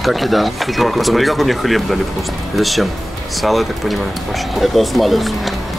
Как еда? Чувак, посмотри, какой мне хлеб дали просто. Это с чем? Сало, я так понимаю. Вообще. Это смалец.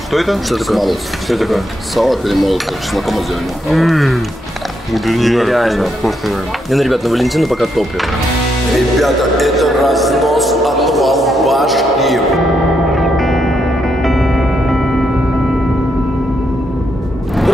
Что это? Что такое? Смалец. Что это такое? Сало перемолото, чесноком сделано. Нереально. Вкусно. Не, ну, ребят, на Валентину пока топливо. Ребята, это разнос отвал башки.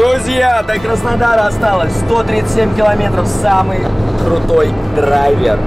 Друзья, до Краснодара осталось 137 километров. Самый крутой драйвер.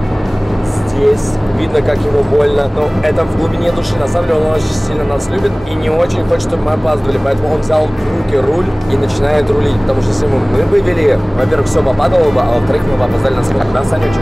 Здесь видно, как ему больно. Но это в глубине души. На самом деле он очень сильно нас любит и не очень хочет, чтобы мы опаздывали. Поэтому он взял в руки руль и начинает рулить. Потому что если бы мы бы вели, во-первых, все попадало бы, а во-вторых, мы бы опоздали на сколько. Да, Санечек?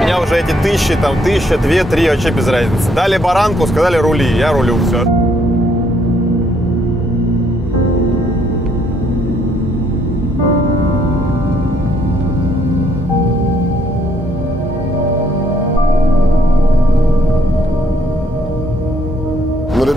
У меня уже эти тысячи, там, тысяча, две, три, вообще без разницы. Дали баранку, сказали рули, я рулю, все.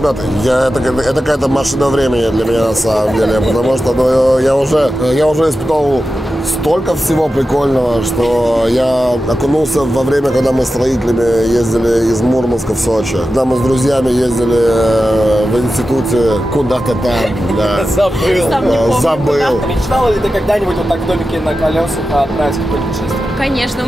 Ребята, я, это, это какая-то машина времени для меня на самом деле, потому что ну, я, уже, я уже испытал столько всего прикольного, что я окунулся во время, когда мы строителями ездили из Мурманска в Сочи. Когда мы с друзьями ездили э, в институте куда-то там. Да. Забыл. Да, забыл. Мечтала ли ты когда-нибудь вот так в домике на колесах отправиться в какое-то путешествие? Конечно, у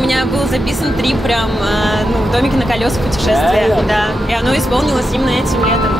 меня был записан трип прям э, ну, в домике на колесах путешествия. Реально? Да. И оно исполнилось именно этим летом.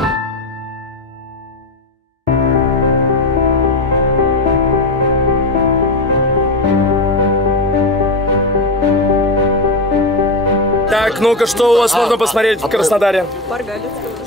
Так, ну-ка, что у вас можно посмотреть в Краснодаре?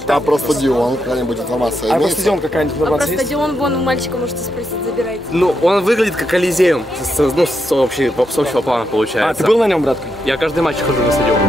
А про стадион какая-нибудь информация А про стадион какая-нибудь А про информация есть? стадион вон у мальчика можете спросить, забирайте. Ну, он выглядит как Колизеум. С, с- ну, с, общего плана получается. А, ты был на нем, братка? Я каждый матч хожу на стадион.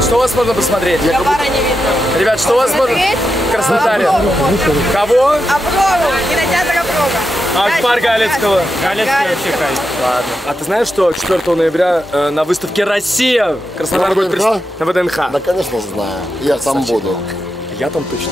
Что у вас можно посмотреть? Габара не видно. Ребят, что у вас можно в Краснодаре? Кого? Оброгу, кинотеатр Оброга. Акбар Галицкого. Галицкий вообще кайф. Ладно. А ты знаешь, что 4 ноября э, на выставке «Россия» Краснодар будет прис- на ВДНХ? Да, конечно, знаю. Я там буду. Я там точно.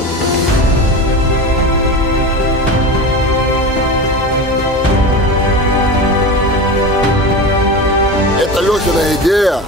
Это Лехина идея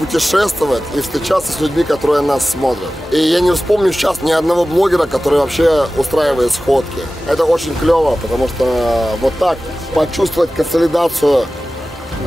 путешествовать и встречаться с людьми, которые нас смотрят. И я не вспомню сейчас ни одного блогера, который вообще устраивает сходки. Это очень клево, потому что вот так почувствовать консолидацию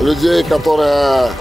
людей, которые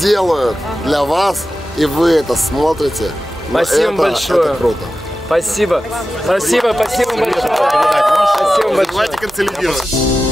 делают для вас, и вы это смотрите. ну, Спасибо это- большое. Это круто. Спасибо. Спасибо, спасибо большое. Спасибо большое. Давайте консолидировать.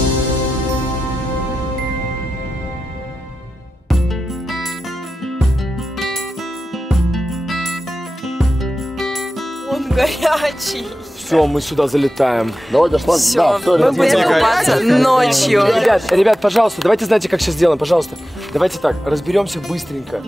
Горячий. Все, мы сюда залетаем. Давайте шлак. Все, Да, все, мы ребят, будем купаться ночью. Ребят, ребят, пожалуйста, давайте знаете, как сейчас сделаем, пожалуйста. Давайте так, разберемся быстренько.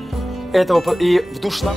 Этого и в душ нам.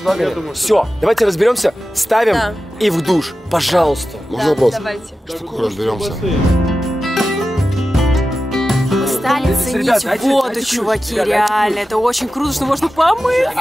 Сюда гоняем. Все, давайте разберемся, ставим Да. и в душ. Пожалуйста. Можно вопрос? Давайте. Что такое разберемся? Стали Ребят, ценить дайте- воду, дайте чуваки, ребят, дайте реально. Это очень круто, что можно помыться.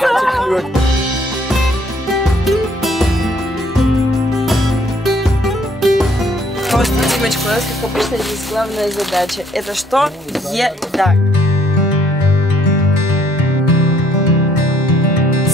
Просто, Димочка, у нас, как обычно, здесь главная задача. Это что? Еда.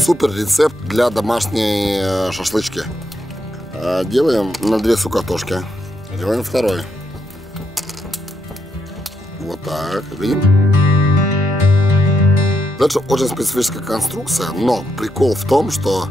Супер рецепт для домашней э, шашлычки. Э, Делаем на две сукатошки. Делаем второй. Вот так. Видим? Дальше очень специфическая конструкция, но прикол в том, что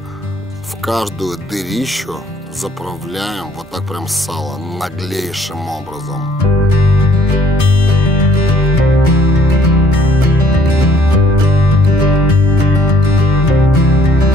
в каждую дырищу заправляем вот так прям сало наглейшим образом.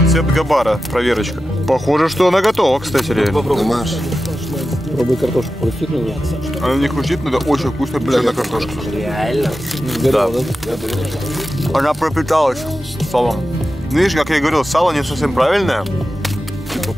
Рецепт Габара, проверочка. Похоже, что она готова, кстати, реально. Понимаешь? Пробуй картошку, хрустит надо. Она не хрустит, но это очень вкусная печеная картошка. Реально? Да. Она пропиталась салом. Видишь, как я и говорил, сало не совсем правильное. Так,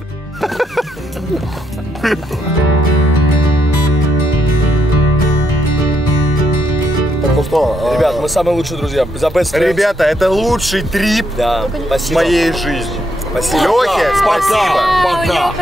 ну что, э, Ребят, мы самые лучшие друзья. За best friends. Ребята, это лучший трип Да, в спасибо. моей жизни. Спасибо. Лехе, спасибо. пока.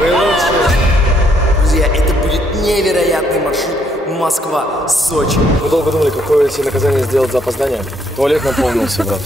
Вы лучшие. Друзья, это будет невероятный маршрут Москва-Сочи. Вы долго думали, какое себе наказание сделать за опоздание? Туалет наполнился, брат.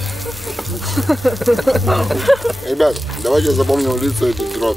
Ребят, давайте запомним лица этих героев.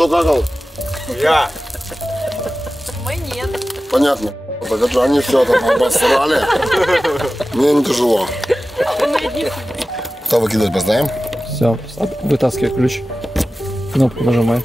Кто какал? Я. Мы нет. Понятно. Так это они все там обосрали. Мне не тяжело. Кто выкидывать, познаем? Все, вытаскивай ключ. Кнопку нажимай.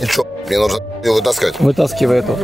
И что, мне нужно ее вытаскивать? Вытаскивай эту.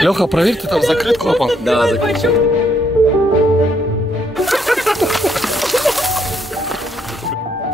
Леха, проверь, ты там закрыт клапан? Да, закрыть.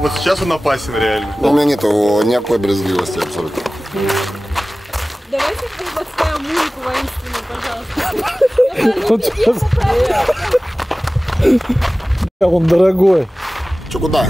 Вот сейчас он опасен реально. Но у меня нету никакой брезгливости абсолютно. Давайте подставим музыку воинственную, пожалуйста. Он сейчас... Он дорогой. Че, куда?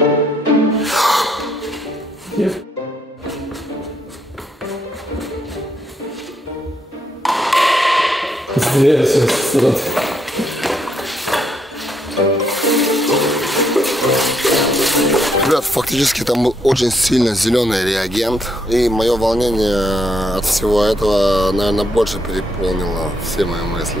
Фактически там был очень сильно зеленый реагент. И мое волнение от всего этого, наверное, больше переполнило все мои мысли.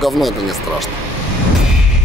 Говно это не страшно.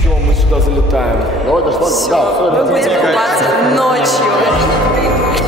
Все, мы сюда залетаем. Давайте что Все, мы будем купаться ночью.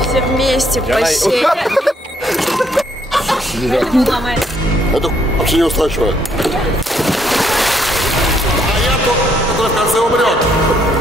Все вместе в бассейне. Это вообще неустойчиво. А я тот, который в конце умрет.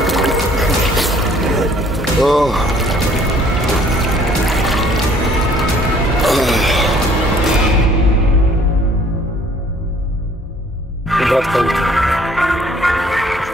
Ох.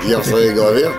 Я в своей голове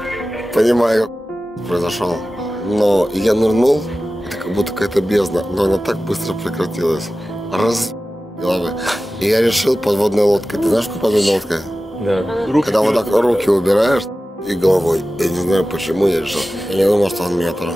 понимаю, как произошел. Но я нырнул, это как будто какая-то бездна, но она так быстро прекратилась. Раз головы. И я решил подводной лодкой. Ты знаешь, что подводная лодка? Да. Когда вот так руки убираешь и головой. Я не знаю, почему я решил. Я не думал, что он метр.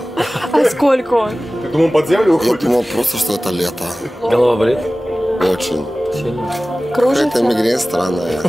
А сколько он? Ты думал, под землю Я думал просто, что это лето. Голова болит? Очень. Кружится? Какая-то мигрень странная.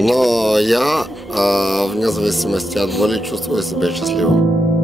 Но я, а, вне зависимости от боли, чувствую себя счастливым.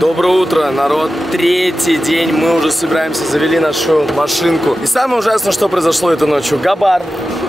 Доброе утро, народ. Третий день мы уже собираемся, завели нашу машинку. И самое ужасное, что произошло этой ночью. Габар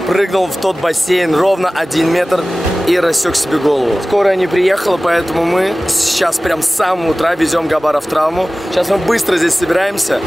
прыгнул в тот бассейн ровно один метр и рассек себе голову. Скорая не приехала, поэтому мы сейчас прям с самого утра везем Габара в травму. Сейчас мы быстро здесь собираемся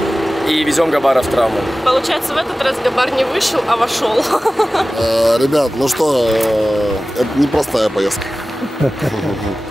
и везем Габара в травму. Получается, в этот раз Габар не вышел, а вошел. Э, Ребят, ну что, э, это непростая поездка.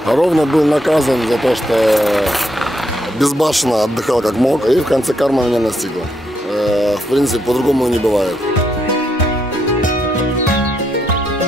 Ровно был наказан за то, что безбашенно отдыхал как мог, и в конце карма меня настигла. Э, В принципе, по-другому не бывает.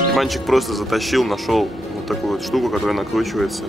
Диманчик просто затащил, нашел вот такую вот штуку, которая накручивается.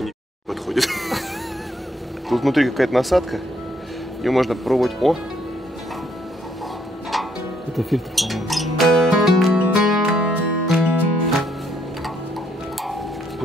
И не подходит. Тут внутри какая-то насадка. Ее можно пробовать. О! Это фильтр, по-моему.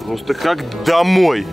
Просто как домой.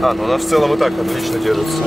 А, ну она в целом и так отлично держится.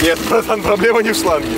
Нет, братан, проблема не в шланге.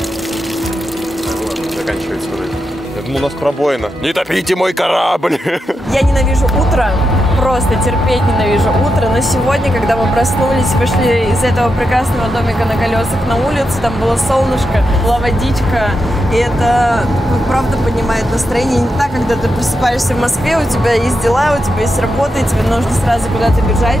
Ладно, заканчивается вроде. Я думал, у нас пробоина. Не топите мой корабль! Я ненавижу утро, просто терпеть ненавижу утро, но сегодня, когда мы проснулись, вышли из этого прекрасного домика на колесах на улицу, там было солнышко, была водичка, и это, ну, правда, поднимает настроение. Не так, когда ты просыпаешься в Москве, у тебя есть дела, у тебя есть работа, и тебе нужно сразу куда-то бежать,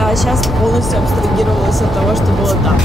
а сейчас полностью абстрагировалась от того, что было там.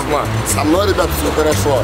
Травма. Со мной, ребят, все хорошо.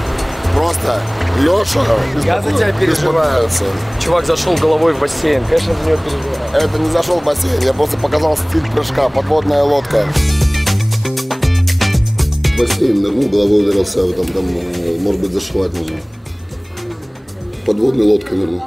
Просто Леша Я за тебя переживаю. Чувак зашел головой в бассейн. Конечно, за него переживаю. Это не зашел в бассейн, я просто показал стиль прыжка, подводная лодка. Бассейн нырнул, головой ударился, а там, там, э, может быть, зашивать нужно. Подводной лодкой нырнул.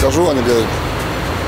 Хожу, они говорят,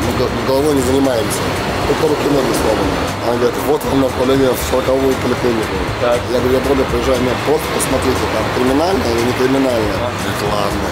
мы го- головой не занимаемся, только руки ноги сломаны. Она говорит, вот вам направление в 40 поликлинику. Я говорю, я правда приезжаю, нет, просто посмотрите, там криминально или не криминально. Говорит, ладно.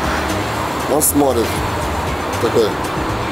Он смотрит, такой,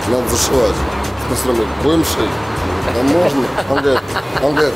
надо зашивать. Смотрю, говорит, будем шить? Да можно? Он говорит, он говорит,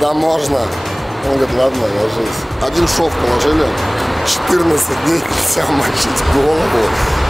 да можно. Он говорит, ладно, ложись. Один шов положили, 14 дней нельзя мочить голову,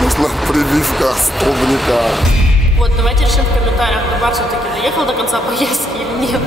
нужна прививка столбняка. Вот, давайте решим в комментариях, Габар все-таки доехал до конца поездки или нет.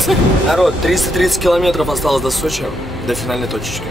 Народ, 330 километров осталось до Сочи, до финальной точечки.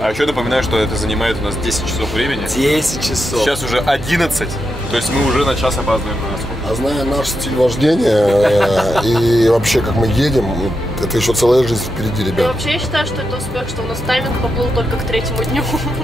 А еще напоминаю, что это занимает у нас 10 часов времени. 10 часов. Сейчас уже 11, то есть мы уже на час опаздываем на расход. А зная наш стиль вождения э, и вообще как мы едем, это еще целая жизнь впереди, ребят. вообще я считаю, что это успех, что у нас тайминг поплыл только к третьему дню.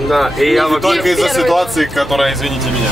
Да, и я Только из-за ситуации, которая, извините меня.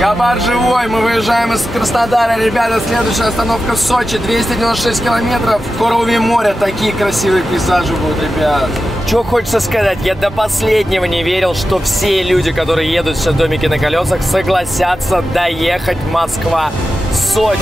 Габар живой, мы выезжаем из Краснодара, ребята, следующая остановка Сочи, 296 километров, в Корове море, такие красивые пейзажи будут, ребят. Что хочется сказать, я до последнего не верил, что все люди, которые едут сейчас в домике на колесах, согласятся доехать Москва-Сочи.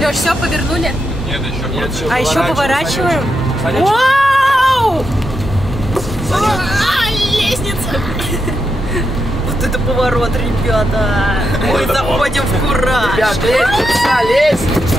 Леш, все, повернули? Нет, еще Нет, А еще поворачиваем? Вау! Санек. А, лестница! Вот это поворот, ребята! Мы заходим в кураж! Ребят, лестница, лестница!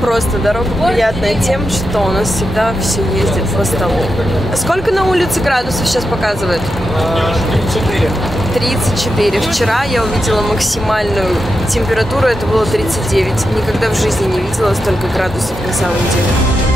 Просто дорога приятная тем, что у нас всегда все ездит по столу. Сколько на улице градусов сейчас показывает? 34. 34. Вчера я увидела максимальную температуру, это было 39. Никогда в жизни не видела столько градусов на самом деле.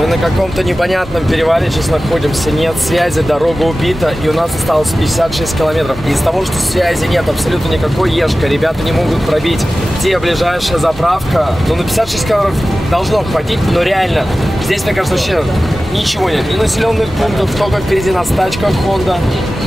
Мы на каком-то непонятном перевале сейчас находимся, нет связи, дорога убита, и у нас осталось 56 километров. И из того, что связи нет абсолютно никакой ешка, ребята не могут пробить, где ближайшая заправка, ну на 56 километров должно хватить, но реально, здесь, мне кажется, вообще ничего нет. Ни населенных пунктов, только впереди нас тачка Honda,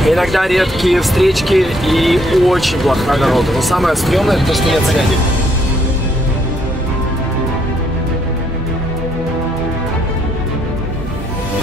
иногда редкие встречки и очень плохая дорога. Но самое стрёмное, то, что нет связи.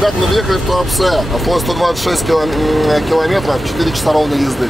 Ребят, мы въехали в Туапсе. Осталось 126 кило- м, километров, 4 часа ровно езды.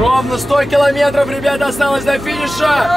Ровно 100 километров, ребята, осталось до финиша!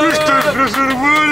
Вы что, разорвали,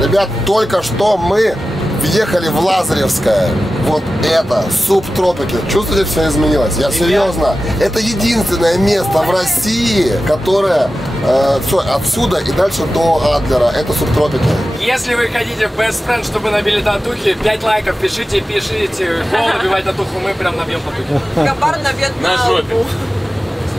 Ребят, только что мы въехали в Лазаревское. Вот это, субтропики. Чувствуете, все изменилось? Я серьезно. Это единственное место в России, которое все отсюда и дальше до Адлера. Это субтропики. Если вы хотите в Best Friend, чтобы набили татухи, 5 лайков пишите, пишите. Кого набивать татуху, мы прям набьем татухи. Габар набьет На жопе.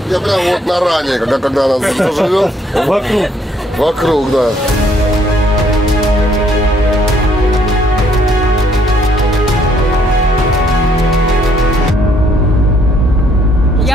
Я прям вот на ране, когда, когда она заживет. Вокруг. Вокруг, да.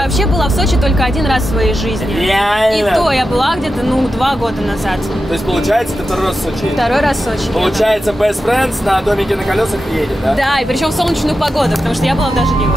Я вообще была в Сочи только один раз в своей жизни. Реально? И то я была где-то, ну, два года назад. То есть получается, ты второй раз в Сочи? Второй раз в Сочи. Получается, Best Friends на домике на колесах едет, да? Да, и причем в солнечную погоду, потому что я была в дождливую.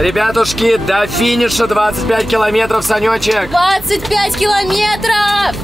Ребятушки, до финиша 25 километров, Санечек. 25 километров!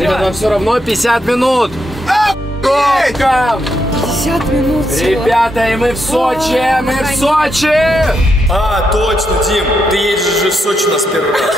Ребята, вам все равно 50 минут. Пробкам! 50 минут Ребята, и мы в Сочи, мы в Сочи! А, точно, Дим, ты едешь же в Сочи у нас первый раз.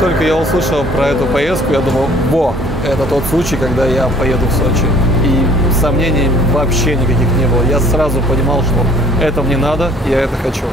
Только я услышал про эту поездку, я думал, во, это тот случай, когда я поеду в Сочи. И сомнений вообще никаких не было. Я сразу понимал, что это мне надо, я это хочу.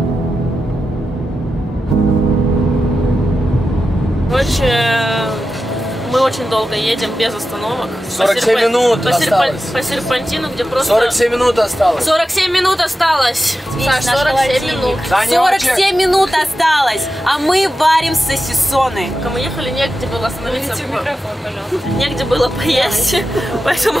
Мы очень долго едем без остановок. По 47 серпа- минут по, осталось. по серпантину, где просто... 47 минут осталось. 47 минут осталось. Саш, 47 минут. Да, не 47 минут осталось, а мы варим сосисоны. Пока мы ехали, негде было остановиться. В микрофон, пожалуйста. Негде было поесть. Поэтому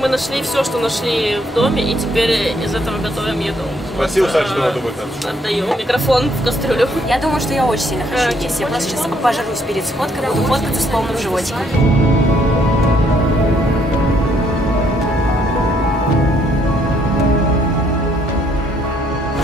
мы нашли все, что нашли в доме, и теперь из этого готовим еду. Спросил, Саша, что надо думать. Отдаю микрофон в кастрюлю. Я думаю, что я очень сильно хочу есть. Я просто сейчас пожрусь перед сходкой, буду фоткаться с полным животиком.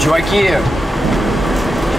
Чуваки,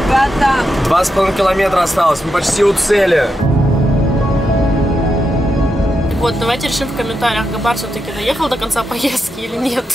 Ребята, два с половиной километра осталось, мы почти у цели. Вот, давайте решим в комментариях, Габар все-таки доехал до конца поездки или нет.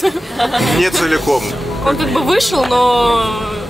Не целиком. Он как бы вышел, но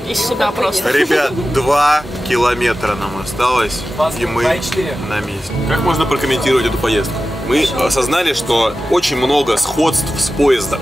из себя просто. Ребят, два километра нам осталось, и мы на месте. Как можно прокомментировать эту поездку? Мы осознали, что очень много сходств с поездом.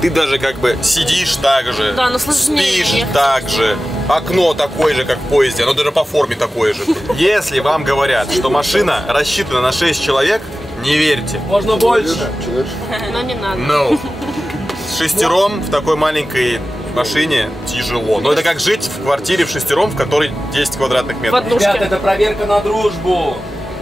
Ты даже как бы сидишь так же, Да, но сложнее спишь так же, окно такое же, как в поезде, оно даже по форме такое же. Если вам говорят, что машина рассчитана на 6 человек, не верьте. Можно больше. Но не надо. No. С шестером в такой маленькой машине тяжело. Но это как жить в квартире в шестером, в которой 10 квадратных метров. Ребята, это проверка на дружбу.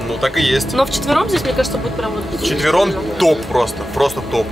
Ну так и есть. Но в четвером здесь, мне кажется, будет прям вот... Четвером топ просто, просто топ.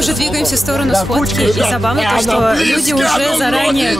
Уже двигаемся в сторону сходки, и забавно то, что люди уже заранее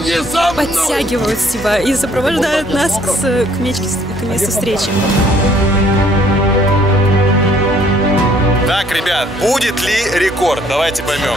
подтягиваются типа, и сопровождают нас к, к, мечке- к месту встречи. Так, ребят, будет ли рекорд? Давайте поймем.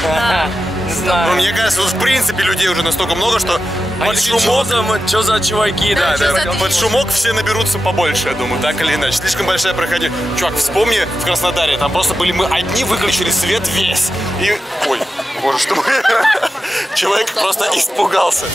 Не знаю. Ну, мне кажется, вот в принципе людей уже настолько много, что под шумок... Что за чуваки, Да, да, да, под шумок все наберутся побольше, я думаю, так или иначе. Слишком большая проходимость. Чувак, вспомни в Краснодаре, там просто были мы одни, выключили свет весь. И... Ой, боже что мой. Человек просто испугался.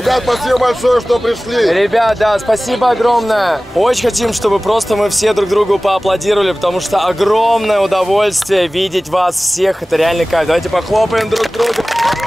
Ребят, спасибо большое, что пришли. Ребят, да, спасибо огромное. Очень хотим, чтобы просто мы все друг другу поаплодировали, потому что огромное удовольствие видеть вас всех. Это реальный кайф. Давайте похлопаем друг.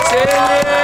Сильнее!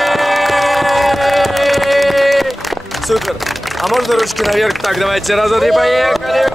Супер. А можно ручки наверх? Так, давайте, раз, два, три, поехали.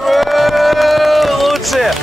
Лучше.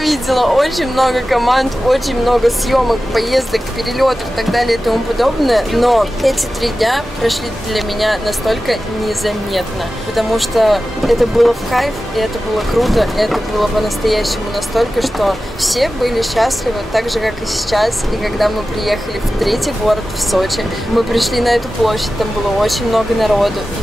Видела очень много команд, очень много съемок, поездок, перелетов и так далее и тому подобное, но эти три дня прошли для меня настолько незаметно, потому что это было в кайф, и это было круто, и это было по-настоящему настолько, что все были счастливы, так же, как и сейчас, и когда мы приехали в третий город, в Сочи, мы пришли на эту площадь, там было очень много народу, и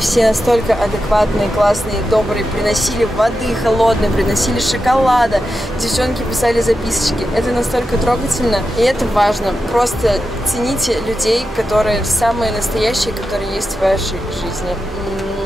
все настолько адекватные, классные, добрые, приносили воды холодной, приносили шоколада, девчонки писали записочки. Это настолько трогательно, и это важно. Просто цените людей, которые самые настоящие, которые есть в вашей жизни.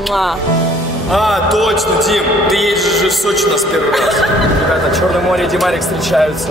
Муа. А, точно, Дим, ты едешь же в Сочи у нас первый раз. Ребята, Черное море и Димарик встречаются.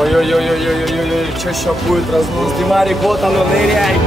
Ой-ой-ой-ой-ой-ой-ой, что еще будет разнос? Димарик, вот оно, ныряй.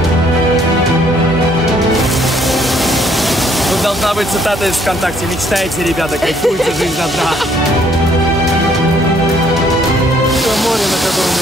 Тут должна быть цитата из ВКонтакте. Мечтайте, ребята, кайфуйте, жизнь одна.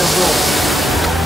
Был.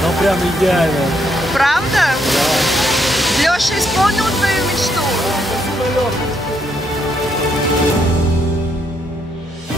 Ну прям идеально. Правда? Леша исполнил твою мечту?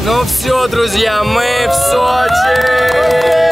Ну все, друзья, мы в Сочи!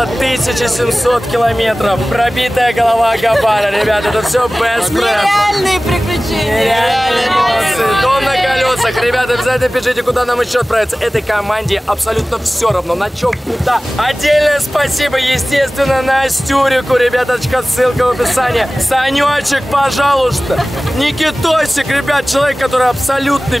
Около 1700 километров. Пробитая голова Габара, ребята, это все без Нереальные приключения. Нереальные эмоции. Дом на колесах. Ребята, обязательно пишите, куда нам еще отправиться. Этой команде абсолютно все равно, на чем, куда. Отдельное спасибо, естественно, Настюрику. Ребяточка, ссылка в описании. Санечек, пожалуйста. Никитосик, ребят, человек, который абсолютный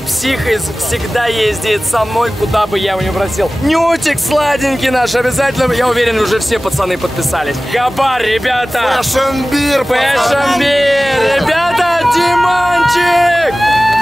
псих и всегда ездит со мной, куда бы я его не просил. Нютик, сладенький наш, обязательно, я уверен, уже все пацаны подписались. Габар, ребята. Фэшенбир, Фэшенбир, ребята, Диманчик.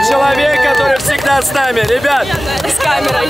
Человек, который всегда с нами, ребят. С камерой.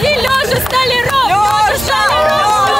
И Лёша Столяров! Лёша Короче,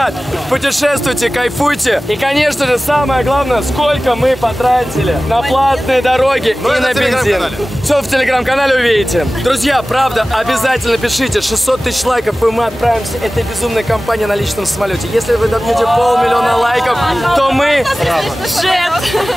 ребят, путешествуйте, кайфуйте. И, конечно же, самое главное, сколько мы потратили на платные дороги Ну, и на бензин. Все в телеграм-канале увидите. Друзья, правда, обязательно пишите. 600 тысяч лайков, и мы отправимся этой безумной компании на личном самолете. Если вы добьете полмиллиона лайков, то мы...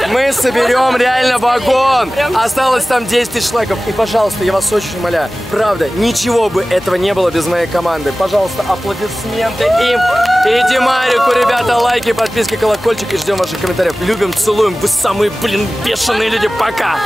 Мы соберем реально вагон. Осталось там 10 тысяч лайков. И, пожалуйста, я вас очень умоляю, правда, ничего бы этого не было без моей команды. Пожалуйста, аплодисменты им и Димарику, ребята. Лайки, подписки, колокольчик и ждем ваших комментариев. Любим, целуем. Вы самые, блин, бешеные люди. Пока!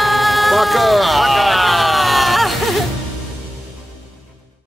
Пока! Пока!